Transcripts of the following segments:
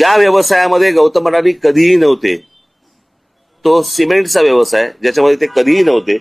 ज्या व्यवसायामध्ये गौतम अडाणी कधीही नव्हते तो सिमेंटचा व्यवसाय ज्याच्यामध्ये ते कधीही नव्हते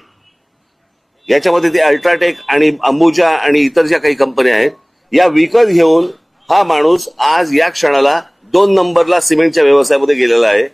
याच्यामध्ये ते अल्ट्राटेक आणि अंबुजा आणि इतर ज्या काही कंपन्या आहेत या विकत घेऊन हा माणूस आज या क्षणाला दोन नंबरला सिमेंटच्या व्यवसायामध्ये गेलेला आहे.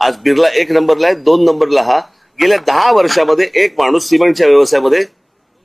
आज बिर्ला एक नंबरला आहे दोन नंबरला हा. गेल्या दहा वर्षामध्ये एक माणूस सिमेंटच्या व्यवसायामध्ये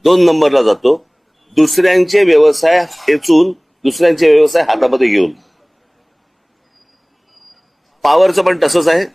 दोन नंबरला जातो. दुसऱ्यांचे व्यवसाय हेचून दुसऱ्यांचे व्यवसाय हातामध्ये घेऊन. पॉवरचं पण तसंच आहे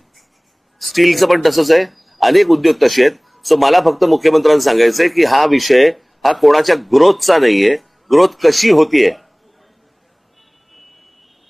स्टीलचं पण तसंच आहे अनेक उद्योग तसे आहेत. सो मला फक्त मुख्यमंत्र्यांना सांगायचंय की हा विषय हा कोणाच्या ग्रोथचा नाहीये ग्रोथ कशी होतीये?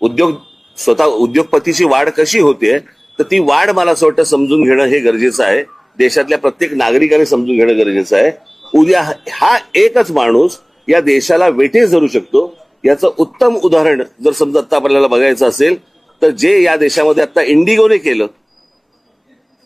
उद्योग स्वतः उद्योगपतीची वाढ कशी होतीये? तर ती वाढ मला असं वाटतं समजून घेणं हे गरजेचं आहे. देशातल्या प्रत्येक नागरिकाने समजून घेणं गरजेचं आहे. उद्या हा एकच माणूस या देशाला वेठीस धरू शकतो. याचं उत्तम उदाहरण जर समजा आता आपल्याला बघायचं असेल तर जे या देशामध्ये आता इंडिगोने केलं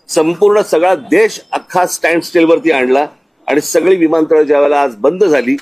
संपूर्ण सगळा देश अख्खा स्टँड स्टीलवरती आणला आणि सगळी विमानतळ ज्यावेळेला आज बंद झाली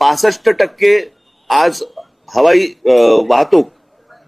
पासष्ट टक्के आज हवाई वाहतूक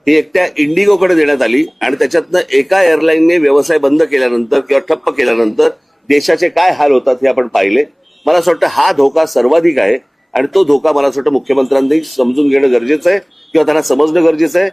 ही एकट्या इंडिगोकडे देण्यात आली आणि त्याच्यातनं एका एअरलाईनने व्यवसाय बंद केल्यानंतर किंवा ठप्प केल्यानंतर देशाचे काय हाल होतात हे आपण पाहिले. मला असं वाटतं हा धोका सर्वाधिक आहे आणि तो धोका मला असं वाटतं मुख्यमंत्र्यांनी समजून घेणं गरजेचं आहे किंवा त्यांना समजणं गरजेचं आहे.